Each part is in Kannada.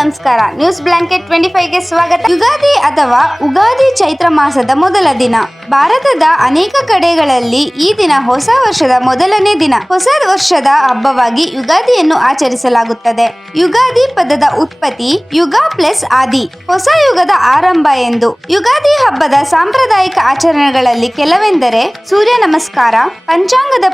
ನಮಸ್ಕಾರ. ನ್ಯೂಸ್ ಬ್ಲಾಂಕೆಟ್ ಟ್ವೆಂಟಿ ಫೈವ್ಗೆ ಸ್ವಾಗತ. ಯುಗಾದಿ ಅಥವಾ ಉಗಾದಿ ಚೈತ್ರ ಮಾಸದ ಮೊದಲ ದಿನ. ಭಾರತದ ಅನೇಕ ಕಡೆಗಳಲ್ಲಿ ಈ ದಿನ ಹೊಸ ವರ್ಷದ ಮೊದಲನೇ ದಿನ. ಹೊಸ ವರ್ಷದ ಹಬ್ಬವಾಗಿ ಯುಗಾದಿಯನ್ನು ಆಚರಿಸಲಾಗುತ್ತದೆ. ಯುಗಾದಿ ಪದದ ಉತ್ಪತ್ತಿ ಯುಗ ಪ್ಲಸ್ ಆದಿ. ಹೊಸ ಯುಗದ ಆರಂಭ ಎಂದು. ಯುಗಾದಿ ಹಬ್ಬದ ಸಾಂಪ್ರದಾಯಿಕ ಆಚರಣೆಗಳಲ್ಲಿ ಕೆಲವೆಂದರೆ ಸೂರ್ಯ ನಮಸ್ಕಾರ, ಪಂಚಾಂಗದ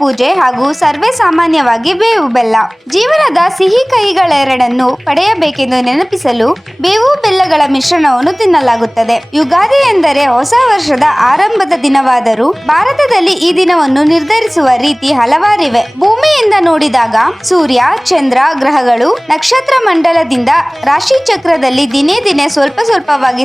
ಪೂಜೆ ಹಾಗೂ ಸರ್ವೇ ಸಾಮಾನ್ಯವಾಗಿ ಬೇವು ಬೆಲ್ಲ. ಜೀವನದ ಸಿಹಿ ಕೈಗಳೆರಡನ್ನು ಪಡೆಯಬೇಕೆಂದು ನೆನಪಿಸಲು ಬೇವು ಬೆಲ್ಲಗಳ ಮಿಶ್ರಣವನ್ನು ತಿನ್ನಲಾಗುತ್ತದೆ. ಯುಗಾದಿ ಎಂದರೆ ಹೊಸ ವರ್ಷದ ಆರಂಭದ ದಿನವಾದರೂ ಭಾರತದಲ್ಲಿ ಈ ದಿನವನ್ನು ನಿರ್ಧರಿಸುವ ರೀತಿ ಹಲವಾರಿವೆ. ಭೂಮಿಯಿಂದ ನೋಡಿದಾಗ ಸೂರ್ಯ, ಚಂದ್ರ, ಗ್ರಹಗಳು ನಕ್ಷತ್ರ ಮಂಡಲದಿಂದ ರಾಶಿ ಚಕ್ರದಲ್ಲಿ ದಿನೇ ದಿನೇ ಸ್ವಲ್ಪ ಸ್ವಲ್ಪವಾಗಿ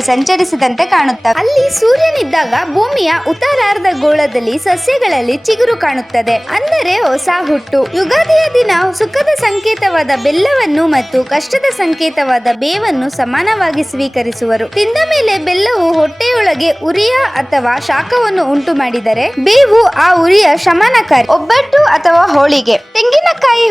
ಸಂಚರಿಸಿದಂತೆ ಕಾಣುತ್ತವೆ. ಅಲ್ಲಿ ಸೂರ್ಯನಿದ್ದಾಗ ಭೂಮಿಯ ಉತ್ತರಾರ್ಧ ಗೋಳದಲ್ಲಿ ಸಸ್ಯಗಳಲ್ಲಿ ಚಿಗುರು ಕಾಣುತ್ತದೆ. ಅಂದರೆ ಹೊಸ ಹುಟ್ಟು. ಯುಗಾದಿಯ ದಿನ ಸುಖದ ಸಂಕೇತವಾದ ಬೆಲ್ಲವನ್ನು ಮತ್ತು ಕಷ್ಟದ ಸಂಕೇತವಾದ ಬೇವನ್ನು ಸಮಾನವಾಗಿ ಸ್ವೀಕರಿಸುವರು. ತಿಂದ ಮೇಲೆ ಬೆಲ್ಲವು ಹೊಟ್ಟೆಯೊಳಗೆ ಉರಿಯ ಅಥವಾ ಶಾಖವನ್ನು ಉಂಟು ಮಾಡಿದರೆ ಬೇವು ಆ ಉರಿಯ ಶಮನಕಾರಿ, ಒಬ್ಬಟ್ಟು ಅಥವಾ ಹೋಳಿಗೆ. ತೆಂಗಿನಕಾಯಿ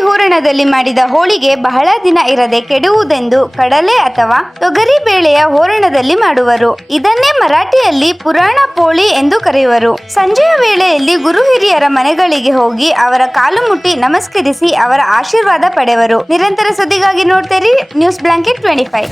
ಹೂರಣದಲ್ಲಿ ಮಾಡಿದ ಹೋಳಿಗೆ ಬಹಳ ದಿನ ಇರದೆ ಕೆಡುವುದೆಂದು ಕಡಲೆ ಅಥವಾ ತೊಗರಿ ಬೇಳೆಯ ಹೂರಣದಲ್ಲಿ ಮಾಡುವರು. ಇದನ್ನೇ ಮರಾಠಿಯಲ್ಲಿ ಪುರಾಣ ಪೋಳಿ ಎಂದು ಕರೆಯುವರು. ಸಂಜೆಯ ವೇಳೆಯಲ್ಲಿ ಗುರು ಹಿರಿಯರ ಮನೆಗಳಿಗೆ ಹೋಗಿ ಅವರ ಕಾಲು ಮುಟ್ಟಿ ನಮಸ್ಕರಿಸಿ ಅವರ ಆಶೀರ್ವಾದ ಪಡೆವರು. ನಿರಂತರ ಸುದ್ದಿಗಾಗಿ ನೋಡ್ತೀರಿ ನ್ಯೂಸ್ ಬ್ಲಾಂಕೆಟ್ ಟ್ವೆಂಟಿ ಫೈವ್